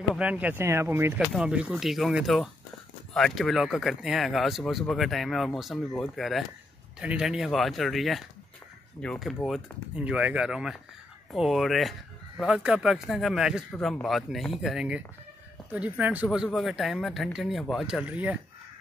دیکھو فرینڈ، کیسے ہیں؟ آپ امید کرتا ہوں بالکل ٹھیک ہوں گے۔ تو آج کے بلاگ کا کرتے ہیں۔ آغاز صبح صبح کا ٹائم ہے اور موسم بھی بہت پیارا ہے۔ ٹھنڈی ٹھنڈی ہوا چل رہی ہے، جو کہ بہت انجوائے کر رہا ہوں میں۔ اور رات کا پاکستان کا میچ اس پر ہم بات نہیں کریں گے۔ تو جی فرینڈ، صبح صبح کا ٹائم ہے، ٹھنڈی ٹھنڈی ہوا چل رہی ہے۔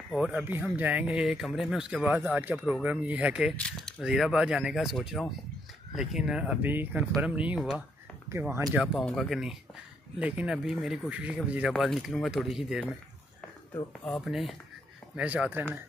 اور ابھی ہم جائیں گے کمرے میں۔ اس کے بعد آج کا پروگرام یہ ہے کہ وزیر آباد جانے کا سوچ رہا ہوں، لیکن ابھی کنفرم نہیں ہوا کہ وہاں جا پاؤں گا کہ نہیں۔ لیکن ابھی میری کوشش ہے کہ وزیر آباد نکلوں گا تھوڑی ہی دیر میں۔ تو آپ نے میرے ساتھ رہنا ہے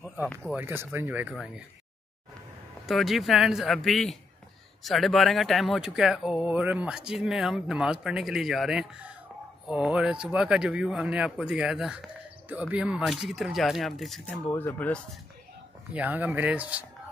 اور آپ کو آج کا سفر انجوائے کروائیں گے۔ تو جی فرینڈز ابھی ساڑھے بارہ کا ٹائم ہو چکا ہے اور مسجد میں ہم نماز پڑھنے کے لیے جا رہے ہیں۔ اور صبح کا جو ویو ہم نے آپ کو دکھایا تھا، تو ابھی ہم مسجد کی طرف جا رہے ہیں۔ آپ دیکھ سکتے ہیں بہت زبردست یہاں کا میرے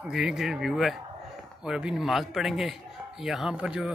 گرین گرین ویو ہے۔ اور ابھی نماز پڑھیں گے۔ یہاں پر جو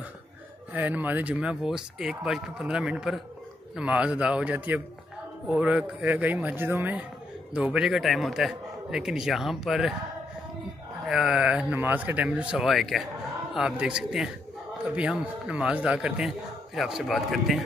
نماز جمعہ وہ ایک بج کے پندرہ منٹ پر نماز ادا ہو جاتی ہے اور کئی مسجدوں میں دو بجے کا ٹائم ہوتا ہے، لیکن یہاں پر نماز کا ٹائم جو سوا ایک ہے، آپ دیکھ سکتے ہیں۔ تو ابھی ہم نماز ادا کرتے ہیں، پھر آپ سے بات کرتے ہیں۔